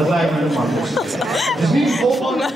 Dat lijkt me de makkelijkste. Het is dus niet de volgorde.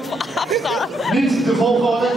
Niet de volgorde.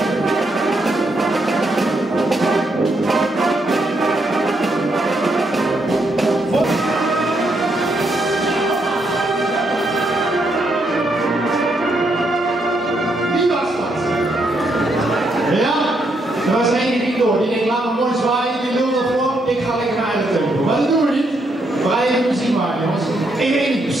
Muziek zien waren, jongens. Eén iets.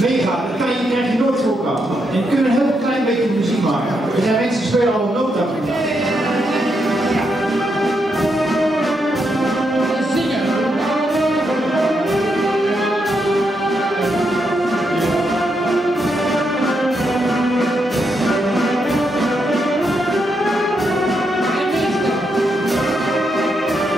Mega, dat kan je, krijg je nooit voor elkaar. En je kunt een heel klein beetje muziek maken. Er zijn mensen die spelen al een nota.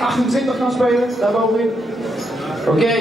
28 gaan spelen, daarbovenin. Oké.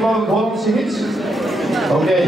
mogelijk gewoon iets, Oké.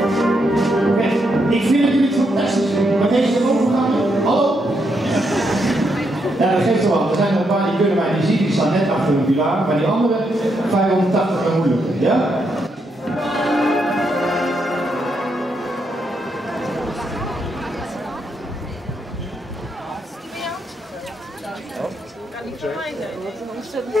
person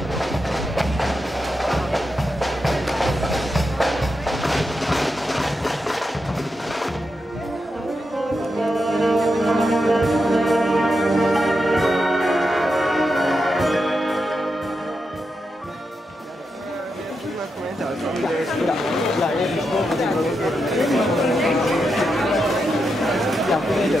Amém.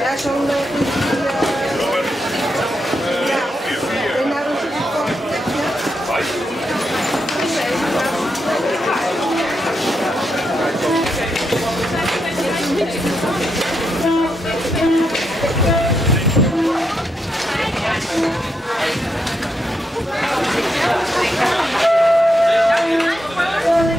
É a